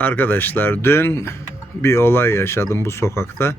Arkadaşlar dün bir olay yaşadım bu sokakta.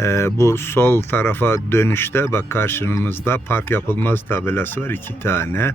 Ee, bu sol tarafa dönüşte bak karşınızda park yapılmaz tabelası var iki tane.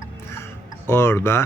Orada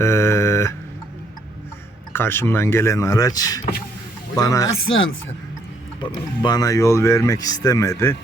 ee, karşımdan gelen araç Bana... bana Nasılsın sen? bana yol vermek istemedi.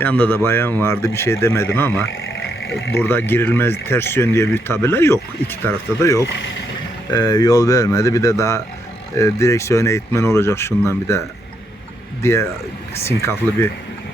Yanında da bayan vardı bir şey demedim ama burada girilmez ters yön diye bir tabela yok. İki tarafta da yok. Ee, yol vermedi. Bir de daha e, direksiyon eğitmen olacak şundan bir de diye sinkaflı bir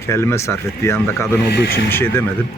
kelime sarf etti. Yanında kadın olduğu için bir şey demedim.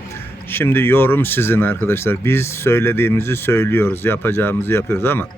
Şimdi yorum sizin arkadaşlar. Biz söylediğimizi söylüyoruz. Yapacağımızı yapıyoruz ama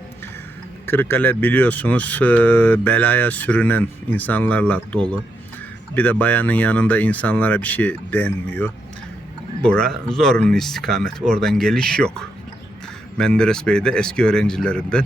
Kırıkkale biliyorsunuz e, belaya sürünen insanlarla dolu. Bir de bayanın yanında insanlara bir şey denmiyor. Bura zorunlu istikamet. Oradan geliş yok. Menderes Bey de eski öğrencilerinden.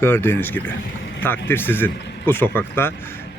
Gördüğünüz gibi. Takdir sizin. Bu sokakta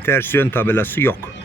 ters yön tabelası yok.